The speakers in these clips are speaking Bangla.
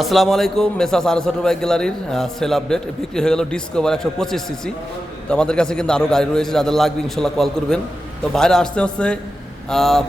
আসসালামু আলাইকুম মেসাস আর ছোট বাইক গ্যালারির সেল আপডেট। বিক্রি হয়ে গেল ডিসকভার একশো পঁচিশ সিসি তো আমাদের কাছে কিন্তু আরও গাড়ি রয়েছে যাদের লাগবে ইনশাল্লাহ কল করবেন। তো ভাইরা আসতে হচ্ছে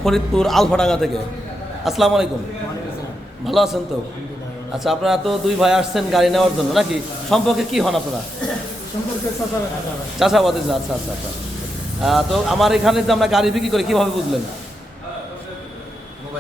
ফরিদপুর আলফাডাঙ্গা থেকে। আসসালামু আলাইকুম। ভালো আছেন তো? আচ্ছা আপনারা তো দুই ভাই আসছেন গাড়ি নেওয়ার জন্য নাকি? সম্পর্কে কি হন আপনারা? চাষাবাদী আচ্ছা আচ্ছা আচ্ছা। তো আমার এখানে যে আমরা গাড়ি বিক্রি করি কীভাবে বুঝলেন?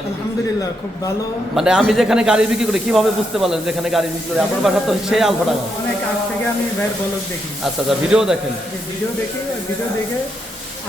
আলহামদুলিল্লাহ খুব ভালো। মানে আমি যেখানে গাড়ি বিক্রি করি কীভাবে বুঝতে পারলেন যেখানে গাড়ি বিক্রি করি? আপনার বাসা তো সেই আলফাডাঙ্গা অনেক আগ থেকে আমি ভাইয়ের বলক দেখি। আচ্ছা আচ্ছা ভিডিও দেখেন। ভিডিও দেখি ভিডিও দেখে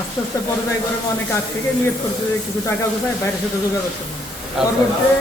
আস্তে আস্তে পর্যায় করে অনেক আগ থেকে নিয়ত করছে যে কিছু টাকা গোছায় বাইরের সাথে যোগাযোগ করতে পরবর্তীতে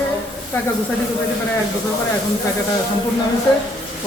টাকা গোছাইতে গোছাইতে পারে এক বছর পরে এখন টাকাটা সম্পূর্ণ হয়েছে।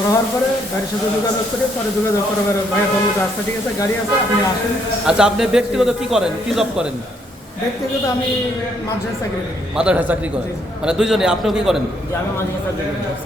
হওয়ার পরে বাইরের সাথে যোগাযোগ করে পরে যোগাযোগ করে পরে ভাইয়া বলল যে আচ্ছা ঠিক আছে গাড়ি আছে আপনি আসেন। আচ্ছা আপনি ব্যক্তিগত কি করেন? কি জব করেন? ব্যক্তিগত আমি মাঝে চাকরি করি। মাদার চাকরি করেন? মানে দুইজনে আপনিও কি করেন? আমি মাঝে চাকরি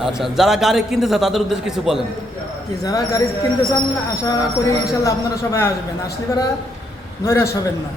আচ্ছা যারা গাড়ি কিনতেছে তাদের উদ্দেশ্যে কিছু বলেন। কি যারা গাড়ি কিনতে চান আশা করি ইনশাল্লাহ আপনারা সবাই আসবেন। আসলে তারা নৈরাশ হবেন না।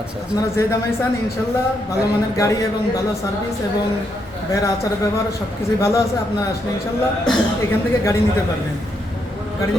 আচ্ছা আপনারা যে দামে চান ইনশাল্লাহ ভালো মানের গাড়ি এবং ভালো সার্ভিস এবং বেড়া আচার ব্যবহার সব কিছুই ভালো আছে আপনারা আসলে ইনশাল্লাহ এখান থেকে গাড়ি নিতে পারবেন।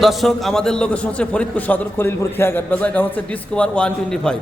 দর্শক আমাদের লোকেশন হচ্ছে ফরিদপুর সদর খলিলপুর খেয়াঘাট। বাজার এটা হচ্ছে ডিসকভার ওয়ান টোয়েন্টি ফাইভ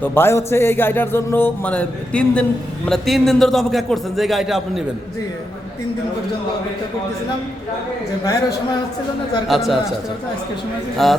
তো ভাই হচ্ছে এই গাড়িটার জন্য মানে তিন দিন মানে তিন দিন ধরে তো অপেক্ষা করছেন যে গাড়িটা আপনি নেবেন। জি তিন দিন পর্যন্ত অপেক্ষা করতেছিলাম যে বাইরের সময় হচ্ছিল না যার আচ্ছা, আচ্ছা, আচ্ছা।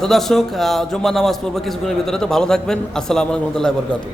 তো দর্শক জুম্মা নামাজ পড়ব কিছুক্ষণের ভিতরে তো ভালো থাকবেন। আসসালামু আলাইকুম রহমতুল্লাহ বরকাতু